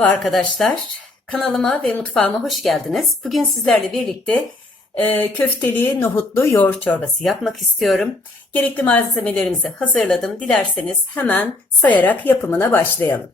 Merhaba arkadaşlar. Kanalıma ve mutfağıma hoş geldiniz. Bugün sizlerle birlikte e, köfteli nohutlu yoğurt çorbası yapmak istiyorum. Gerekli malzemelerimizi hazırladım. Dilerseniz hemen sayarak yapımına başlayalım.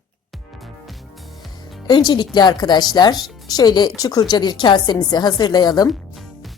Öncelikle arkadaşlar şöyle çukurca bir kasemizi hazırlayalım.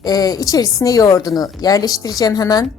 E, içerisine yoğurdunu yerleştireceğim hemen.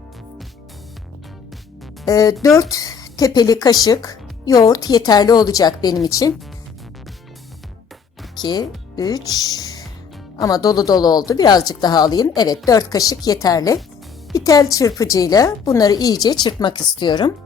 E, 4 tepeli kaşık yoğurt yeterli olacak benim için. 2, 3 ama dolu dolu oldu. Birazcık daha alayım. Evet 4 kaşık yeterli. Bir tel çırpıcıyla bunları iyice çırpmak istiyorum.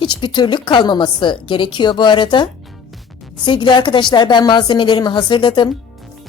Hiçbir türlük kalmaması gerekiyor bu arada. Sevgili arkadaşlar ben malzemelerimi hazırladım.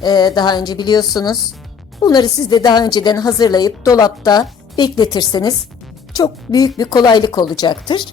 Ee, daha önce biliyorsunuz. Bunları siz de daha önceden hazırlayıp dolapta bekletirseniz çok büyük bir kolaylık olacaktır.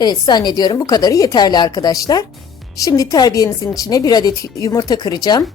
Evet zannediyorum bu kadarı yeterli arkadaşlar. Şimdi terbiyemizin içine bir adet yumurta kıracağım.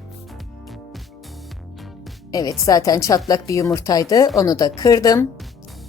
Evet zaten çatlak bir yumurtaydı. Onu da kırdım.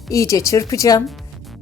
İyice çırpacağım.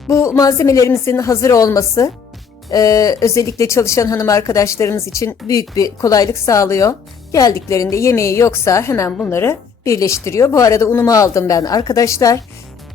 Bu malzemelerimizin hazır olması e, özellikle çalışan hanım arkadaşlarımız için büyük bir kolaylık sağlıyor. Geldiklerinde yemeği yoksa hemen bunları birleştiriyor. Bu arada unumu aldım ben arkadaşlar.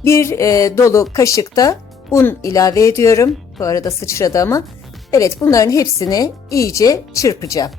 Bir e, dolu kaşıkta un ilave ediyorum. Bu arada sıçradı ama. Evet bunların hepsini iyice çırpacağım.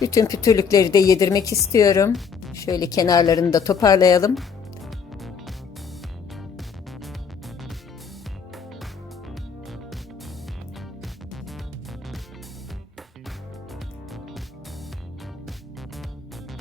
Bütün pütürlükleri de yedirmek istiyorum. Şöyle kenarlarını da toparlayalım.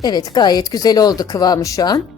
Evet gayet güzel oldu kıvamı şu an.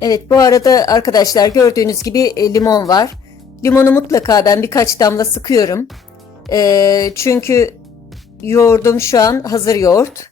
Evet bu arada arkadaşlar gördüğünüz gibi e, limon var. Limonu mutlaka ben birkaç damla sıkıyorum. E, çünkü yoğurdum şu an hazır yoğurt.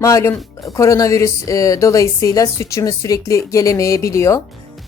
Malum koronavirüs e, dolayısıyla sütçümüz sürekli gelemeyebiliyor.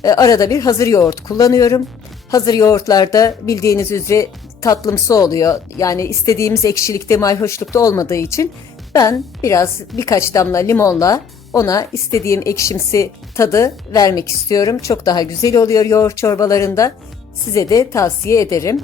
E, arada bir hazır yoğurt kullanıyorum. Hazır yoğurtlarda bildiğiniz üzere tatlımsı oluyor. Yani istediğimiz ekşilikte mayhoşlukta olmadığı için ben biraz birkaç damla limonla ona istediğim ekşimsi tadı vermek istiyorum. Çok daha güzel oluyor yoğurt çorbalarında. Size de tavsiye ederim.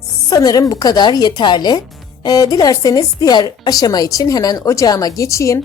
Sanırım bu kadar yeterli. E, dilerseniz diğer aşama için hemen ocağıma geçeyim.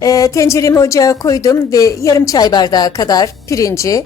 E, tenceremi ocağa koydum ve yarım çay bardağı kadar pirinci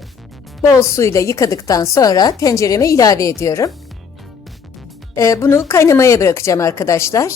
bol suyla yıkadıktan sonra tencereme ilave ediyorum. E, bunu kaynamaya bırakacağım arkadaşlar.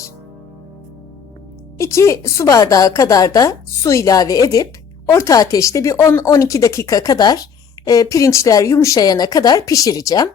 2 su bardağı kadar da su ilave edip orta ateşte bir 10-12 dakika kadar e, pirinçler yumuşayana kadar pişireceğim.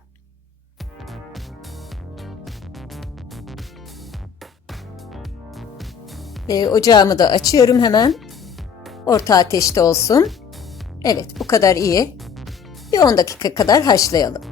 E, ocağımı da açıyorum hemen. Orta ateşte olsun. Evet bu kadar iyi. Bir 10 dakika kadar haşlayalım.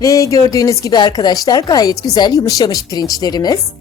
Ve gördüğünüz gibi arkadaşlar gayet güzel yumuşamış pirinçlerimiz.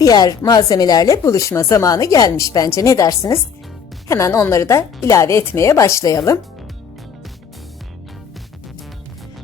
Diğer malzemelerle buluşma zamanı gelmiş bence ne dersiniz? Hemen onları da ilave etmeye başlayalım.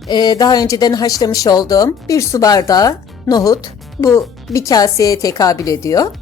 Ee, daha önceden haşlamış olduğum bir su bardağı nohut. Bu bir kaseye tekabül ediyor.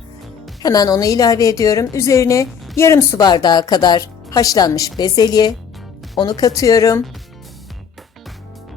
Hemen onu ilave ediyorum. Üzerine yarım su bardağı kadar haşlanmış bezelye. Onu katıyorum.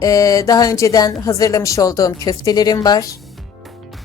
Ee, daha önceden hazırlamış olduğum köftelerim var.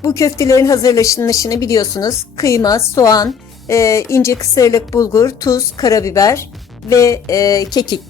Bu köftelerin hazırlanışını biliyorsunuz. Kıyma, soğan, e, ince kısırlık bulgur, tuz, karabiber ve e, kekik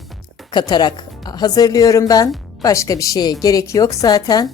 katarak hazırlıyorum ben. Başka bir şeye gerek yok zaten.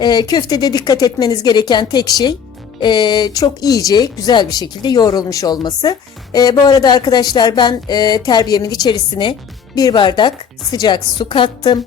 E, köftede dikkat etmeniz gereken tek şey e, çok iyice güzel bir şekilde yoğrulmuş olması. E, bu arada arkadaşlar ben e, terbiyemin içerisine bir bardak sıcak su kattım.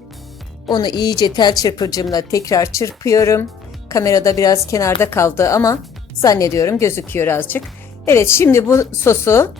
Onu iyice tel çırpıcımla tekrar çırpıyorum. Kamerada biraz kenarda kaldı ama zannediyorum gözüküyor azıcık. Evet şimdi bu sosu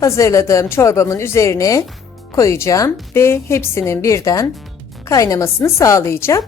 hazırladığım çorbamın üzerine koyacağım ve hepsinin birden kaynamasını sağlayacağım.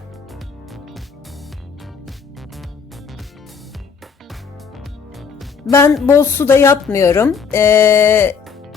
Ben bol suda yapmıyorum. Ee,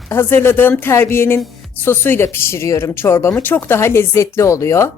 hazırladığım terbiyenin sosuyla pişiriyorum çorbamı. Çok daha lezzetli oluyor.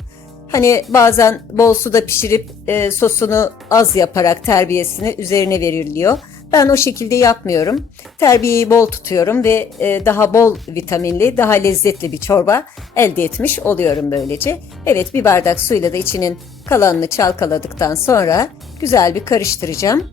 Hani bazen bol suda pişirip e, sosunu az yaparak terbiyesini üzerine veriliyor. Ben o şekilde yapmıyorum. Terbiyeyi bol tutuyorum ve e, daha bol vitaminli, daha lezzetli bir çorba elde etmiş oluyorum böylece. Evet bir bardak suyla da içinin kalanını çalkaladıktan sonra güzel bir karıştıracağım.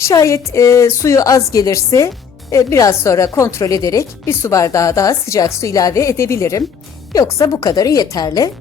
Şayet e, suyu az gelirse e, biraz sonra kontrol ederek bir su bardağı daha sıcak su ilave edebilirim. Yoksa bu kadarı yeterli.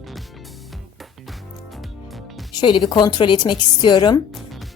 Şöyle bir kontrol etmek istiyorum.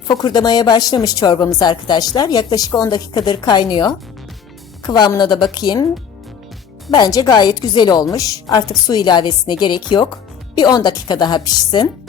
Fokurdamaya başlamış çorbamız arkadaşlar. Yaklaşık 10 dakikadır kaynıyor. Kıvamına da bakayım. Bence gayet güzel olmuş. Artık su ilavesine gerek yok. Bir 10 dakika daha pişsin.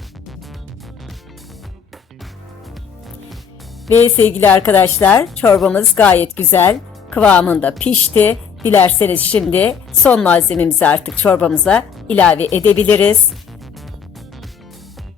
Ve sevgili arkadaşlar çorbamız gayet güzel. Kıvamında pişti. Dilerseniz şimdi son malzememizi artık çorbamıza ilave edebiliriz.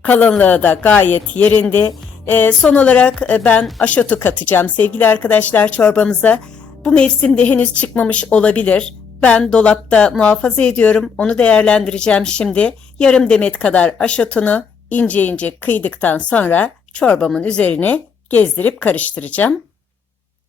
Kalınlığı da gayet yerinde. Ee, son olarak e, ben aşotu katacağım sevgili arkadaşlar çorbamıza. Bu mevsimde henüz çıkmamış olabilir. Ben dolapta muhafaza ediyorum. Onu değerlendireceğim şimdi. Yarım demet kadar aşotunu ince ince kıydıktan sonra çorbamın üzerine gezdirip karıştıracağım.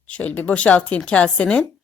Şöyle bir boşaltayım kasemi.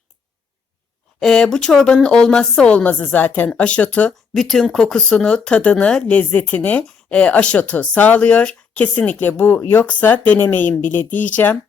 Ee, bu çorbanın olmazsa olmazı zaten aşotu. Bütün kokusunu, tadını, lezzetini e, aşotu sağlıyor. Kesinlikle bu yoksa denemeyin bile diyeceğim.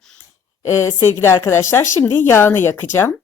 Ee, sevgili arkadaşlar şimdi yağını yakacağım.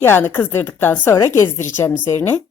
Yağını kızdırdıktan sonra gezdireceğim üzerine.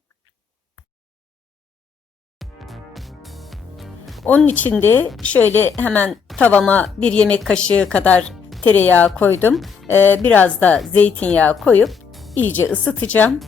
Onun için de şöyle hemen tavama bir yemek kaşığı kadar tereyağı koydum. Ee, biraz da zeytinyağı koyup iyice ısıtacağım.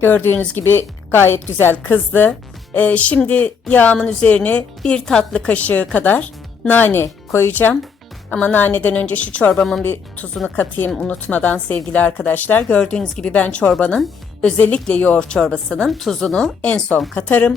Gördüğünüz gibi gayet güzel kızdı. Ee, şimdi yağımın üzerine bir tatlı kaşığı kadar nane koyacağım. Ama naneden önce şu çorbamın bir tuzunu katayım unutmadan sevgili arkadaşlar. Gördüğünüz gibi ben çorbanın özellikle yoğurt çorbasının tuzunu en son katarım.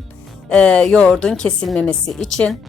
Ee, yoğurdun kesilmemesi için.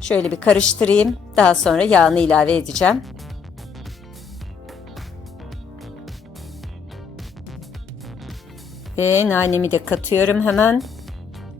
Şöyle bir karıştırayım. Daha sonra yağını ilave edeceğim. Ve nanemi de katıyorum hemen.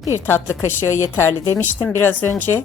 Bir tatlı kaşığı yeterli demiştim biraz önce.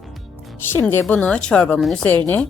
Şimdi bunu çorbamın üzerine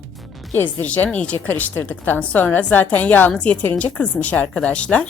gezdireceğim. İyice karıştırdıktan sonra zaten yağımız yeterince kızmış arkadaşlar.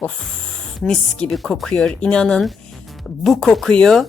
Of mis gibi kokuyor. İnanın bu kokuyu,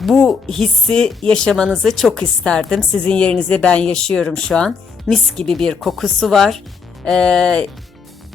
bu hissi yaşamanızı çok isterdim. Sizin yerinize ben yaşıyorum şu an. Mis gibi bir kokusu var. Ee,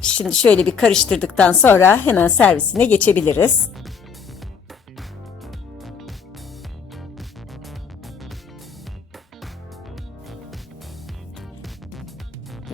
şimdi şöyle bir karıştırdıktan sonra hemen servisine geçebiliriz.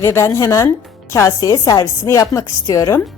Ve ben hemen kaseye servisini yapmak istiyorum.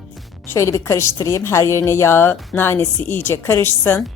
Şöyle bir karıştırayım. Her yerine yağ, nanesi iyice karışsın.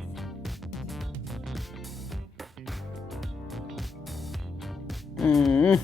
Hmm,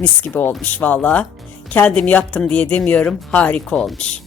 mis gibi olmuş valla. Kendim yaptım diye demiyorum. Harika olmuş.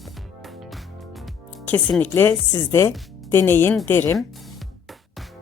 Kesinlikle siz de deneyin derim.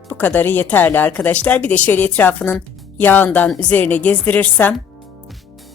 Bu kadarı yeterli arkadaşlar. Bir de şöyle etrafının yağından üzerine gezdirirsem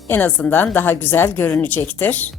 en azından daha güzel görünecektir.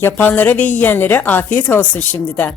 Yapanlara ve yiyenlere afiyet olsun şimdiden.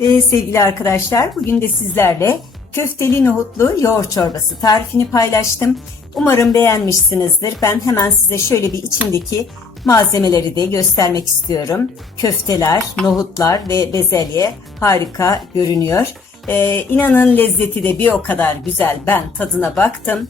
Ve sevgili arkadaşlar bugün de sizlerle köfteli nohutlu yoğurt çorbası tarifini paylaştım. Umarım beğenmişsinizdir. Ben hemen size şöyle bir içindeki malzemeleri de göstermek istiyorum. Köfteler, nohutlar ve bezelye harika görünüyor. Ee, inanın lezzeti de bir o kadar güzel. Ben tadına baktım.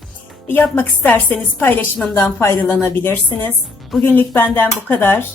Yapmak isterseniz paylaşımımdan faydalanabilirsiniz. Bugünlük benden bu kadar.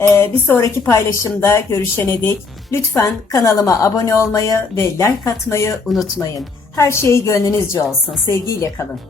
Ee, bir sonraki paylaşımda görüşene dek lütfen kanalıma abone olmayı ve like atmayı unutmayın. Her şey gönlünüzce olsun. Sevgiyle kalın.